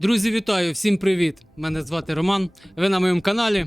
Друзі, вітаю! Всім привіт! Мене звати Роман. Ви на моєму каналі.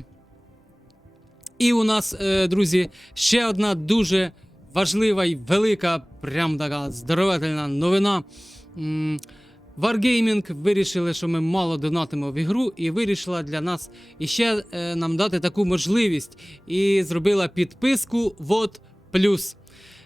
І у нас, е, друзі, ще одна дуже важлива і велика, прям така здоровительна новина. Wargaming вирішили, що ми мало донатимо в ігру, і вирішила для нас іще е, нам дати таку можливість. І зробила підписку Вот Плюс.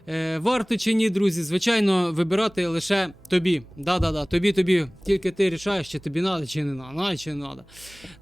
Е, варто чи ні, друзі, звичайно, вибирати лише тобі. Да-да-да, тобі, тобі. Тільки ти рішаєш, чи тобі треба, чи не треба, чи не треба.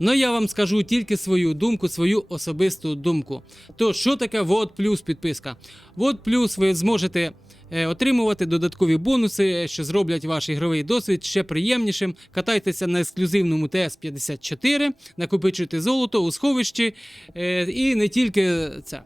Ну я вам скажу тільки свою думку, свою особисту думку. То що таке Вот плюс підписка? Вот плюс ви зможете. Е, Отримувати додаткові бонуси, що зроблять ваш ігровий досвід ще приємнішим. Катайтеся на ексклюзивному ТС-54, накопичуйте золото у сховищі. е, І не тільки це.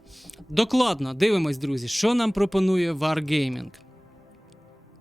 Докладно дивимось, друзі, що нам пропонує Wargaming.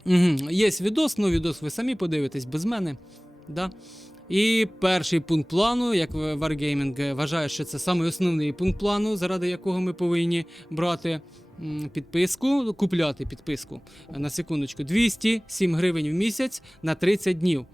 Угу. Є відос, ну відос ви самі подивитесь без мене. Да? І перший пункт плану, як Wargaming вважає, що це самий основний пункт плану, заради якого ми повинні брати підписку, купляти підписку. На секундочку, 207 гривень в місяць на 30 днів.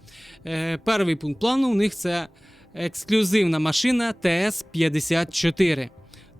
Е, перший пункт плану у них це ексклюзивна машина ТС-54.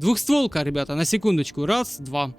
Двохстволка, ребята, на секундочку. Раз, два.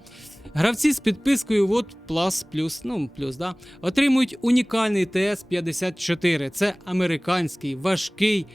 Гравці з підпискою вот Plus плюс, ну, плюс, да, отримують унікальний ТС-54. Це американський важкий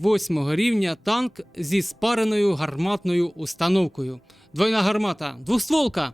восьмого рівня танк зі спареною гарматною установкою. Двойна гармата, двохстволка.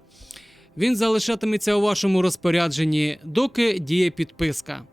Він залишатиметься у вашому розпорядженні, доки діє підписка.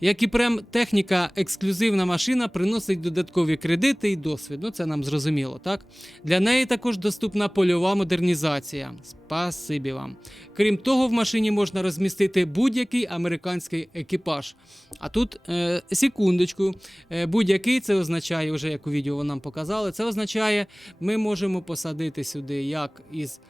Як і прем техніка, ексклюзивна машина приносить додаткові кредити і досвід. Ну це нам зрозуміло, так? Для неї також доступна польова модернізація. Спасибі вам. Крім того, в машині можна розмістити будь-який американський екіпаж. А тут, е, секундочку, е, будь-який це означає, вже як у відео нам показали, це означає, ми можемо посадити сюди як із.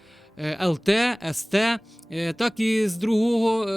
Е, ЛТ, СТ, е, так і з другого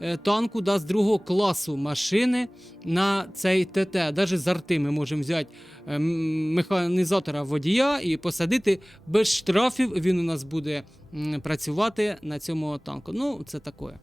е, танку, да, з другого класу машини на цей ТТ. Навіть з арти ми можемо взяти механізатора водія і посадити без штрафів. Він у нас буде працювати на цьому танку. Ну, це таке.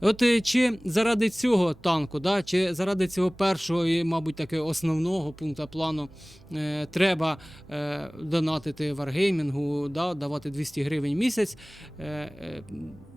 От е, чи заради цього танку, да, чи заради цього першого і, мабуть, таки основного пункту плану е, треба е, донатити варгеймінгу, да, давати 200 гривень місяць. Е, е,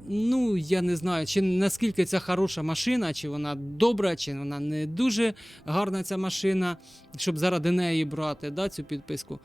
ну, я не знаю, чи наскільки ця хороша машина, чи вона добра, чи вона не дуже гарна ця машина, щоб заради неї брати да, цю підписку.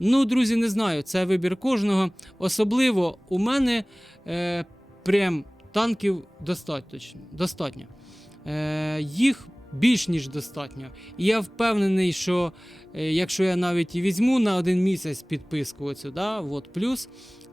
Ну, друзі, не знаю, це вибір кожного. Особливо у мене е, прям танків достатньо. достатньо. Е, їх більш ніж достатньо. І я впевнений, що е, якщо я навіть і візьму на один місяць підписку, оцю, да, от, плюс,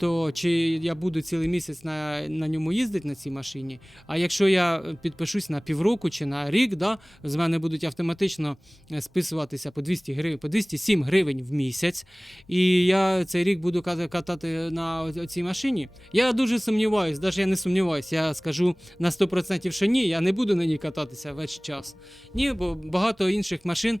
то чи я буду цілий місяць на, на ньому їздити на цій машині. А якщо я підпишусь на півроку чи на рік, да, з мене будуть автоматично е, списуватися по 200 гривень, по 207 гривень в місяць, і я цей рік буду катати на цій машині. Я дуже сумніваюсь, навіть я не сумніваюсь, я скажу на 100% що ні, я не буду на ній кататися весь час. Ні, бо багато інших машин,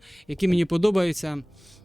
які мені подобаються.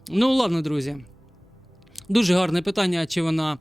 Ну, ладно, друзі. Дуже гарне питання, чи вона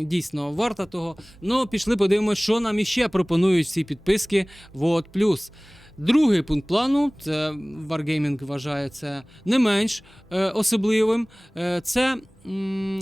дійсно варта того. Ну, пішли подивимося, що нам іще пропонують ці підписки. Вот плюс. Другий пункт плану, це Wargaming вважає це не менш е, особливим. Е, це м,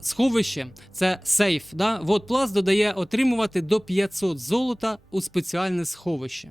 сховище, це сейф. Да? Вот Plus додає отримувати до 500 золота у спеціальне сховище.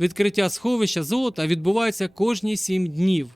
Відкриття сховища золота відбувається кожні 7 днів.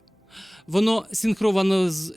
Воно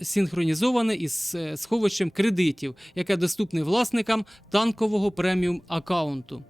синхронізоване із е, сховищем кредитів, яке доступне власникам танкового преміум аккаунту.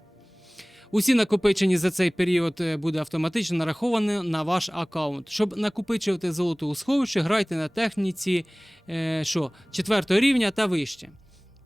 Усі накопичені за цей період е, буде автоматично нараховані на ваш аккаунт. Щоб накопичувати золото у сховищі, грайте на техніці е, що, 4 рівня та вище.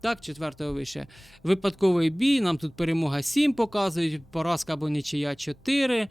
Так, четвертого вище. Випадковий бій. Нам тут перемога 7 показують, поразка або нічия 4.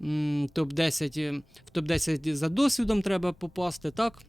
Топ-10, е, в топ-10 за досвідом треба попасти, так?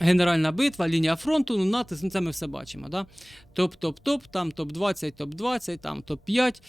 Генеральна битва, лінія фронту, ну натиск, ну це ми все бачимо. Да? Топ-топ-топ, там топ-20, топ-20, там топ-5.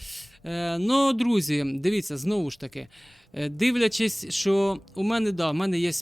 Е, ну, друзі, дивіться, знову ж таки, е, дивлячись, що у мене, да, у мене є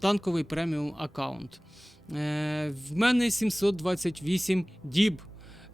танковий преміум аккаунт. Е, в мене 728 діб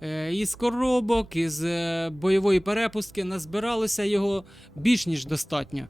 е, із коробок, із е, бойової перепустки назбиралося його більш ніж достатньо.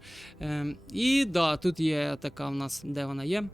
І да, тут є така в нас, де вона є.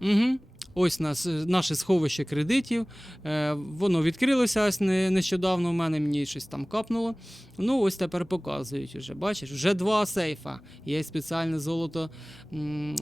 Угу. Ось нас, е, наше сховище кредитів. Е, воно відкрилося ось не, нещодавно. У мене мені щось там капнуло. Ну, ось тепер показують уже. Бачиш, вже два сейфа. Є спеціальне золото,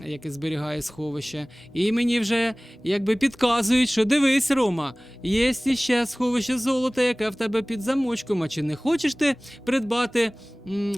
яке зберігає сховище. І мені вже якби підказують, що дивись, Рома, є ще сховище золота, яке в тебе під замочком. А чи не хочеш ти придбати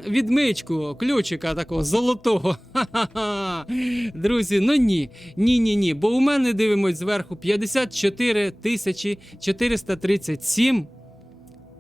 відмичку, ключика такого золотого? Ха-ха-ха. Друзі, ну ні. Ні, ні, ні. Бо у мене дивимось зверху 54 тисячі 437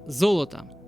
золота.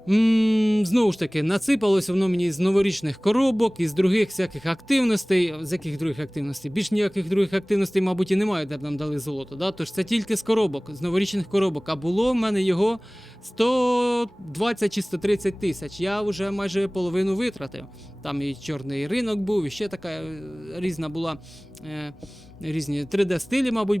М, Знову ж таки, насипалось воно мені з новорічних коробок, із других всяких активностей. З яких других активностей? Більш ніяких других активностей, мабуть, і немає, де б нам дали золото. Да? Тож це тільки з коробок, з новорічних коробок. А було в мене його 120 чи 130 тисяч. Я вже майже половину витратив. Там і чорний ринок був, і ще така е, різна була. Е, різні 3D-стилі, мабуть,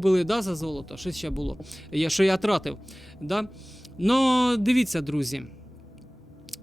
були да, за золото. Щось ще було. Я, що я тратив. Да? Ну, дивіться, друзі.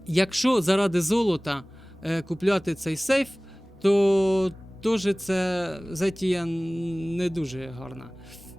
Якщо заради золота е, купляти цей сейф, то теж це затія не дуже гарна.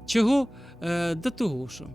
Чого? Е, до того що.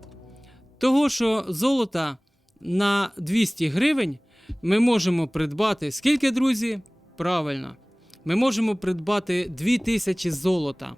Того, що золота на 200 гривень ми можемо придбати. Скільки, друзі? Правильно. Ми можемо придбати 2000 золота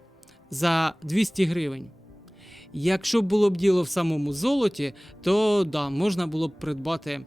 за 200 гривень. Якщо було б діло в самому золоті, то да, можна було б придбати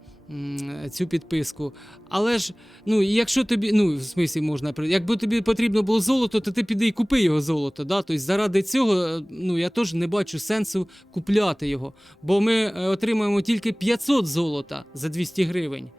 цю підписку. Але ж, ну, якщо тобі, ну, в смислі можна якби тобі потрібно було золото, то ти піди і купи його золото. Да? Тобто заради цього е, ну, я теж не бачу сенсу купляти його. Бо ми е, отримаємо тільки 500 золота за 200 гривень.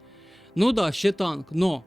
Ну да, ще танк, но.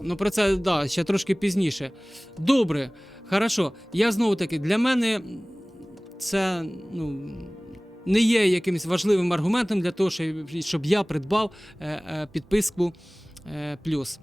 Ну, про це да, ще трошки пізніше. Добре, хорошо. Я знову таки, для мене це ну, не є якимось важливим аргументом для того, щоб, я придбав е, е, підписку е, плюс.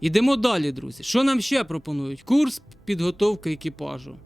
Ідемо далі, друзі. Що нам ще пропонують? Курс підготовки екіпажу.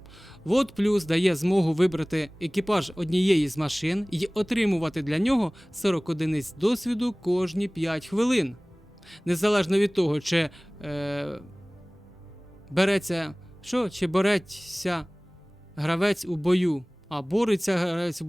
Вот плюс дає змогу вибрати екіпаж однієї з машин і отримувати для нього 40 одиниць досвіду кожні 5 хвилин. Незалежно від того, чи е, береться що, чи бореться гравець у бою, а бореться гравець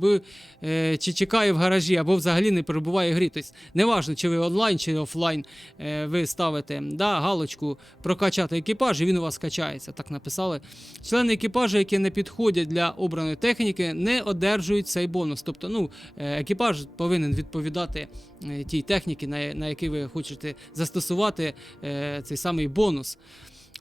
е, чи чекає в гаражі, або взагалі не перебуває в грі. Тобто, неважно, чи ви онлайн, чи офлайн е, ви ставите да, галочку прокачати екіпаж, і він у вас качається. Так написали. Члени екіпажу, які не підходять для обраної техніки, не одержують цей бонус. Тобто, ну, е, екіпаж повинен відповідати е, тій техніці, на, на якій ви хочете застосувати е, цей самий бонус.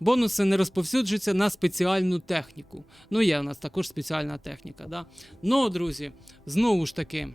Бонуси не розповсюджуються на спеціальну техніку. Ну, є у нас також спеціальна техніка. Да? Ну, друзі, знову ж таки.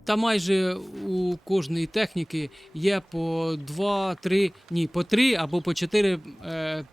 Та майже у кожної техніки є по 2, 3, ні, по 3 або по 4 е,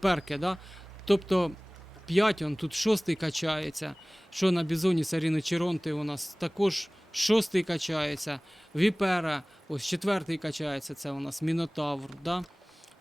перки. Да? Тобто 5, он тут шостий качається. Що на бізоні Саріни Черонти у нас також шостий качається. Віпера, ось четвертий качається, це у нас Мінотавр. Да?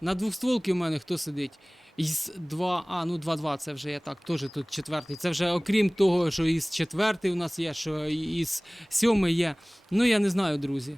На двохстволки у мене хто сидить? Із 2, а, ну 2-2, це вже я так, теж тут четвертий. Це вже окрім того, що із четвертий у нас є, що із сьомий є. Ну я не знаю, друзі.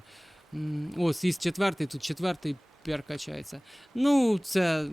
Ось із четвертий, тут четвертий пер качається. Ну, це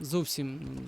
зовсім м,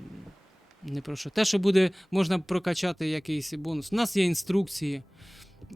не про що. Те, що буде, можна прокачати якийсь бонус. У нас є інструкції.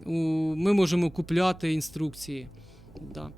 Ми можемо купляти інструкції. Да.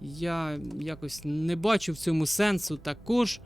Я якось не бачу в цьому сенсу також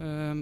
е,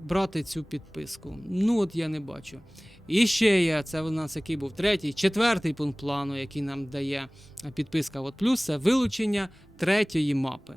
брати цю підписку. Ну, от я не бачу. І ще є, це у нас який був третій, четвертий пункт плану, який нам дає підписка. От плюс це вилучення третьої мапи.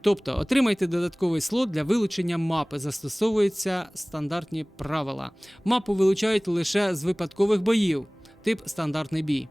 Тобто отримайте додатковий слот для вилучення мапи. Застосовуються стандартні правила. Мапу вилучають лише з випадкових боїв, тип стандартний бій.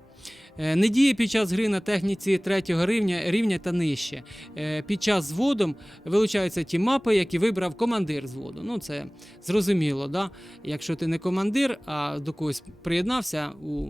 Е, Не діє під час гри на техніці третього рівня, рівня та нижче. Е, Під час зводу вилучаються ті мапи, які вибрав командир зводу. Ну, це зрозуміло, да? якщо ти не командир, а до когось приєднався у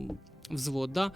взвод, да?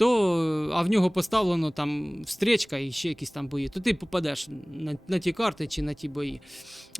То е, а в нього поставлено там встречка і ще якісь там бої, то ти попадеш на, на ті карти чи на ті бої.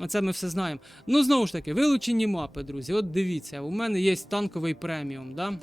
Оце ми все знаємо. Ну, знову ж таки, вилучені мапи, друзі. От дивіться, у мене є танковий преміум. Да?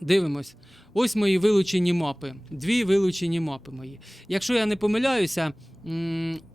Дивимось. Ось мої вилучені мапи. Дві вилучені мапи мої. Якщо я не помиляюся,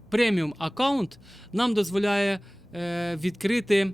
преміум аккаунт нам дозволяє е, відкрити.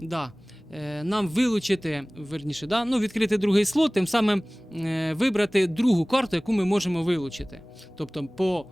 Да, нам вилучити, верніше, да, ну, відкрити другий слот, тим самим е, вибрати другу карту, яку ми можемо вилучити. Тобто, по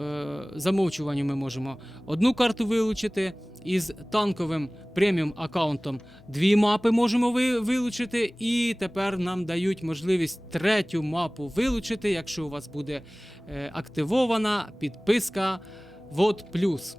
е, замовчуванню ми можемо одну карту вилучити. Із танковим преміум аккаунтом дві мапи можемо ви, вилучити, і тепер нам дають можливість третю мапу вилучити, якщо у вас буде е, активована підписка VOD+.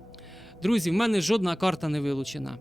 Друзі, в мене жодна карта не вилучена.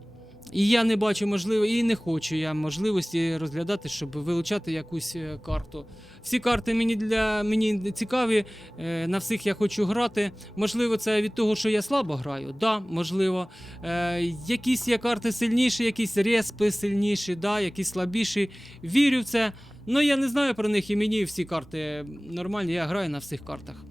І я не бачу можливо, і не хочу я можливості розглядати, щоб вилучати якусь е, карту. Всі карти мені для мені цікаві, е, на всіх я хочу грати. Можливо, це від того, що я слабо граю. Да, можливо. Е, якісь є карти сильніші, якісь респи сильніші, да, якісь слабіші. Вірю в це. Ну я не знаю про них, і мені всі карти нормальні, я граю на всіх картах.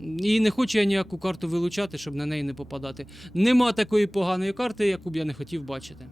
І не хочу я ніяку карту вилучати, щоб на неї не попадати. Нема такої поганої карти, яку б я не хотів бачити.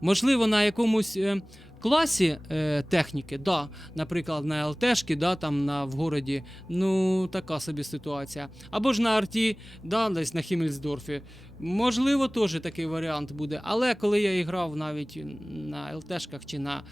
Можливо, на якомусь е, класі е, техніки, да, наприклад, на ЛТшки, да, там на, в городі, ну така собі ситуація. Або ж на арті, да, десь на Хіммельсдорфі. Можливо, теж такий варіант буде. Але коли я грав навіть на ЛТшках чи на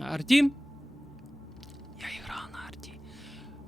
арті, я грав.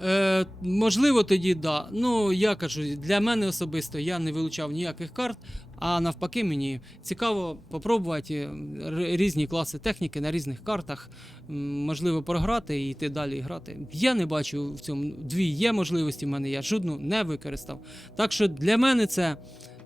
Е, можливо, тоді да. Ну, я кажу, для мене особисто я не вилучав ніяких карт, а навпаки, мені цікаво попробувати різні класи техніки на різних картах. Можливо, програти і йти далі грати. Я не бачу в цьому дві є можливості в мене, я жодну не використав. Так що для мене це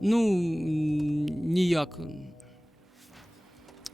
ну ніяк.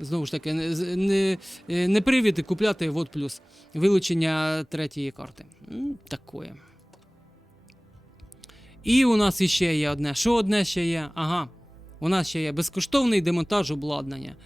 Знову ж таки, не, не, е, привід купляти вот плюс вилучення третьої карти. Такое. І у нас іще є одне. Що одне ще є? Ага. У нас ще є безкоштовний демонтаж обладнання.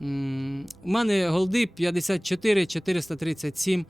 У мене голди 54 437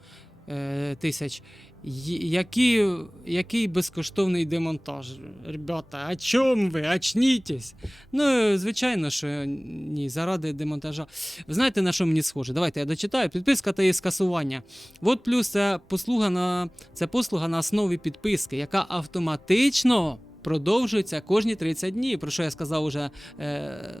е, тисяч. Які, який безкоштовний демонтаж? Ребята, о чому ви? Очнітесь. Ну, звичайно, що ні, заради демонтажа. Знаєте, на що мені схоже? Давайте я дочитаю. Підписка та її скасування. От плюс це послуга на це послуга на основі підписки, яка автоматично продовжується кожні 30 днів. Про що я сказав уже е,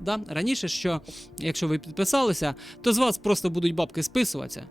да, раніше, що якщо ви підписалися, то з вас просто будуть бабки списуватися.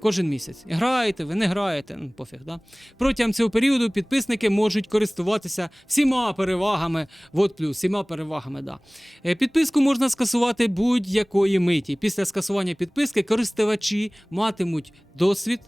Кожен місяць. Граєте, ви не граєте, ну пофіг, да? Протягом цього періоду підписники можуть користуватися всіма перевагами. Вот плюс, всіма перевагами, да. Е, Підписку можна скасувати будь-якої миті. Після скасування підписки користувачі матимуть досвід.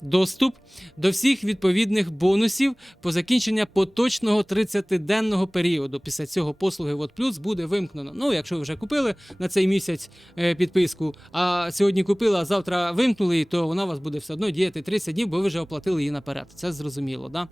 Доступ до всіх відповідних бонусів по закінчення поточного 30-денного періоду. Після цього послуги Плюс буде вимкнено. Ну, якщо ви вже купили на цей місяць е, підписку, а сьогодні купили, а завтра вимкнули, її, то вона у вас буде все одно діяти 30 днів, бо ви вже оплатили її наперед. Це зрозуміло, да?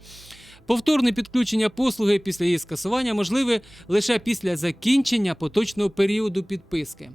Повторне підключення послуги після її скасування можливе лише після закінчення поточного періоду підписки.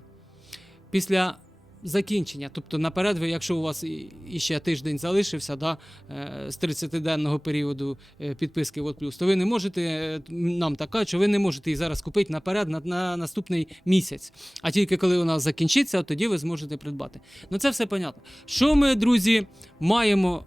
Після закінчення, тобто наперед, ви, якщо у вас іще тиждень залишився да, е, з 30-денного періоду е, підписки Вот Плюс, то ви не можете е, нам так кажуть, що ви не можете її зараз купити наперед на, на наступний місяць. А тільки коли нас закінчиться, тоді ви зможете придбати. Ну це все понятно. Що ми, друзі, маємо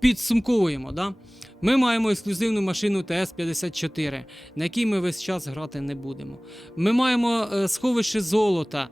підсумковуємо, да? Ми маємо ексклюзивну машину ТС-54, на якій ми весь час грати не будемо. Ми маємо сховище золота,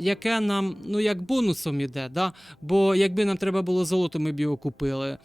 яке нам ну, як бонусом іде. Да? Бо якби нам треба було золото, ми б його купили.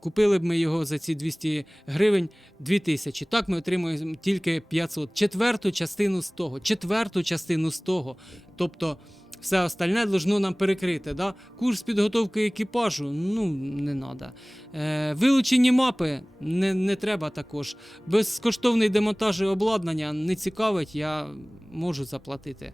Купили б ми його за ці 200 гривень 2000. Так ми отримуємо тільки 500. Четверту частину з того. Четверту частину з того. Тобто все остальне должно нам перекрити. Да? Курс підготовки екіпажу ну не треба. Е, вилучені мапи не, не треба також. Безкоштовний демонтаж і обладнання не цікавить, я можу заплатити.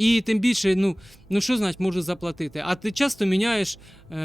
І тим більше, ну, ну що значить можу заплатити? А ти часто міняєш е,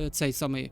е, цей самий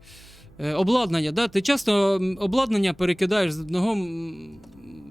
е, обладнання. Да? Ти часто обладнання перекидаєш з одного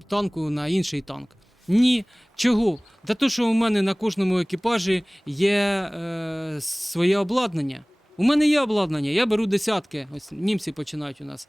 танку на інший танк. Ні. Чого? Та то, що у мене на кожному екіпажі є е, своє обладнання. У мене є обладнання, я беру десятки. Ось німці починають у нас.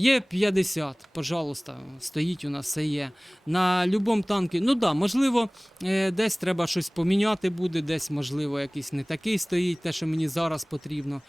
Є 50, пожалуйста, стоїть у нас все є. На будь-якому танку, ну да, можливо, е, десь треба щось поміняти буде, десь, можливо, якийсь не такий стоїть, те, що мені зараз потрібно.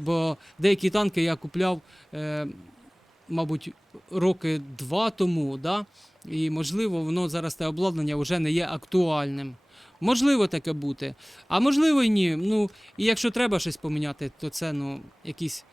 Бо деякі танки я купляв, е, мабуть, роки два тому, да? і можливо, воно зараз те обладнання вже не є актуальним. Можливо таке бути. А можливо і ні. Ну, і якщо треба щось поміняти, то це ну, якісь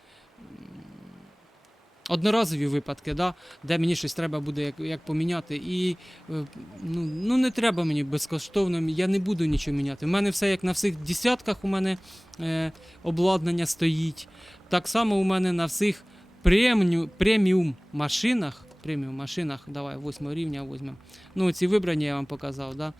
одноразові випадки, да? де мені щось треба буде як, як поміняти. І е, ну, ну, не треба мені безкоштовно, я не буду нічого міняти. У мене все як на всіх десятках у мене е, обладнання стоїть. Так само у мене на всіх преміум, преміум машинах. Преміум машинах, давай, восьмого рівня візьмемо. Ну, ці вибрані я вам показав, да?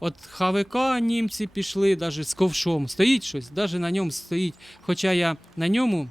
От ХВК німці пішли, навіть з ковшом. Стоїть щось, навіть на ньому стоїть. Хоча я на ньому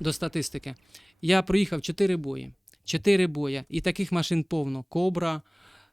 до статистики. Я проїхав 4 бої. 4 бої. І таких машин повно. Кобра,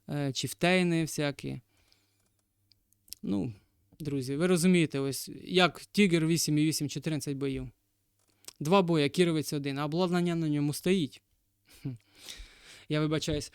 е, чіфтейни всякі. Ну, друзі, ви розумієте, ось як Тігер 8,8 14 боїв. Два бої, Кіровець один, а обладнання на ньому стоїть. Я вибачаюсь.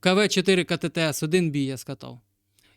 КВ-4 КТТС, один бій я скатав.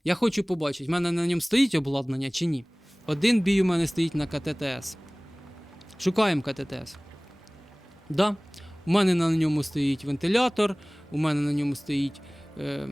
Я хочу побачити, в мене на ньому стоїть обладнання чи ні. Один бій у мене стоїть на КТТС. Шукаємо КТТС. Да. У мене на ньому стоїть вентилятор, у мене на ньому стоїть е,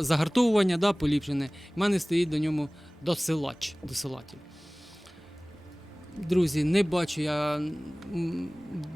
загартовування, да, поліпшене. У мене стоїть до ньому досилач. досилатель. Друзі, не бачу я.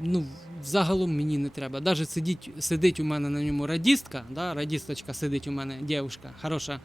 Ну, загалом мені не треба. Даже сидіть, сидить у мене на ньому радістка, да, радісточка сидить у мене, дівчинка, хороша.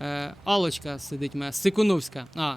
Е, Алочка сидить у мене, Сикуновська, а,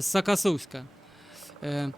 Сакасовська. Е,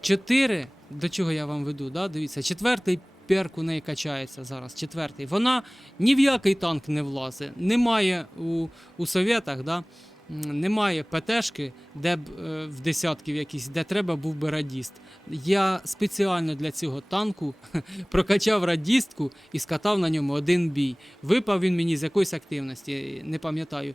чотири, до чого я вам веду, да, дивіться, четвертий перк у неї качається зараз, четвертий. Вона ні в який танк не влазить. Немає у, у совєтах, да, немає ПТшки, де б е, в десятків якісь, де треба був би радіст. Я спеціально для цього танку прокачав радістку і скатав на ньому один бій. Випав він мені з якоїсь активності, не пам'ятаю,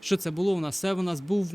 що це було у нас. Це у нас був.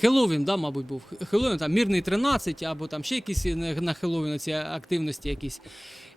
Хеллоуін, да, мабуть, був. Хеллоуін, там мірний 13, або там ще якісь на Хеллоуін ці активності якісь.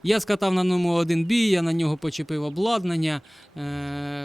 Я скатав на ньому один бій, я на нього почепив обладнання. Е,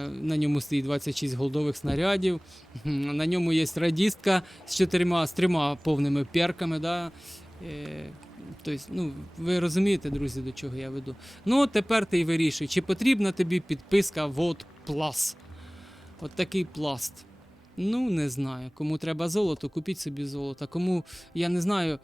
на ньому стоїть 26 голдових снарядів. На ньому є радістка з чотирма, з трьома повними перками. Да. Е, тобто, ну, ви розумієте, друзі, до чого я веду. Ну, тепер ти й вирішуй, чи потрібна тобі підписка Вот Plus. От такий пласт. Ну, не знаю. Кому треба золото, купіть собі золото. Кому, я не знаю,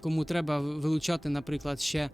кому треба вилучати, наприклад, ще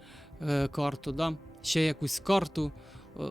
е, карту, да? ще якусь карту,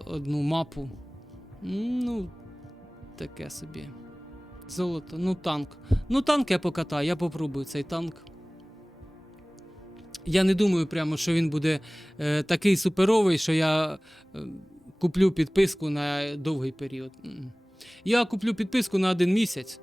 одну мапу. Ну, таке собі. Золото, ну танк. Ну, танк я покатаю, я попробую цей танк. Я не думаю прямо, що він буде е, такий суперовий, що я е, куплю підписку на довгий період. Я куплю підписку на один місяць.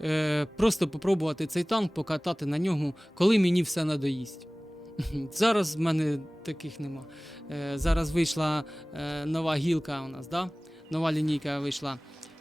Е, просто попробувати цей танк, покатати на ньому, коли мені все надоїсть. Зараз в мене таких нема. Е, зараз вийшла е, нова гілка у нас, да? нова лінійка вийшла.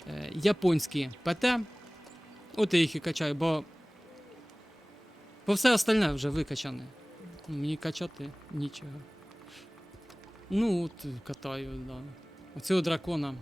Е, японські ПТ. От я їх і качаю, бо, бо все остальне вже викачане. Мені качати нічого. Ну, от катаю, да. Оцього дракона.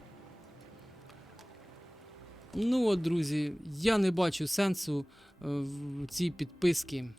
Ну от, друзі, я не бачу сенсу е, в цій підписки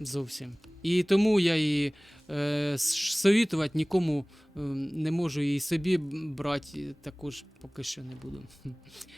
зовсім. І тому я її е, совітувати нікому е, не можу і собі брати також поки що не буду.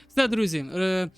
Все, друзі. Е,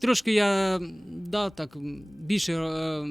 Трошки я да, так, більше е,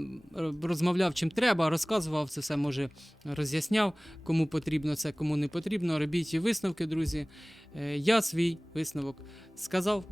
розмовляв, чим треба, розказував це все, може роз'ясняв, кому потрібно це, кому не потрібно. Робіть висновки, друзі. Е, Я свій висновок сказав.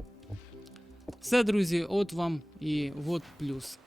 Все, друзі, от вам і от плюс.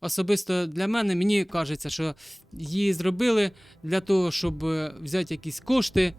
Особисто для мене мені кажеться, що її зробили для того, щоб взяти якісь кошти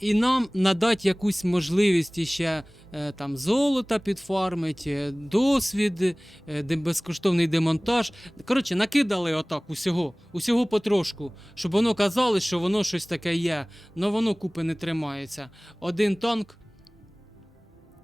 і нам надати якусь можливість іще е, там золота підфармить, е, досвід, е, безкоштовний демонтаж. Коротше, накидали отак усього, усього потрошку, щоб воно казалось, що воно щось таке є, але воно купи не тримається. Один танк.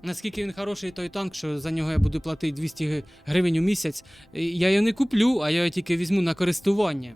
Наскільки він хороший той танк, що за нього я буду платити 200 гривень у місяць, я його не куплю, а я його тільки візьму на користування.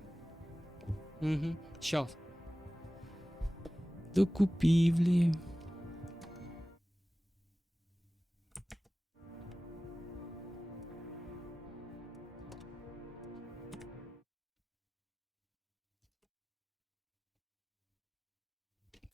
Угу, щас. До купівлі.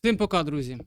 Всім пока, друзі.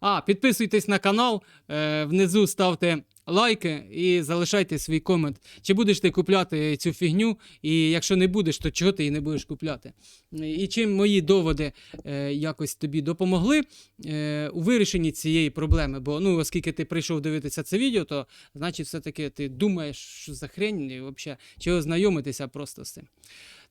А, підписуйтесь на канал, е, внизу ставте лайки і залишайте свій комент. Чи будеш ти купляти цю фігню, і якщо не будеш, то чого ти її не будеш купляти? І чим мої доводи е, якось тобі допомогли е, у вирішенні цієї проблеми? Бо ну, оскільки ти прийшов дивитися це відео, то значить все-таки ти думаєш, що за хрень, і взагалі, чи ознайомитися просто з цим.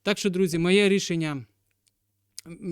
Так що, друзі, моє рішення,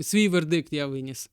свій вердикт я виніс.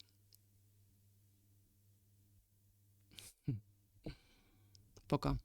Пока.